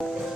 you.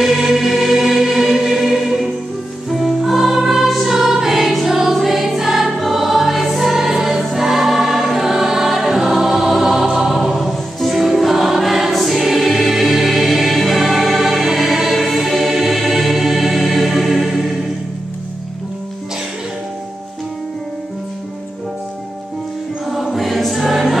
Winter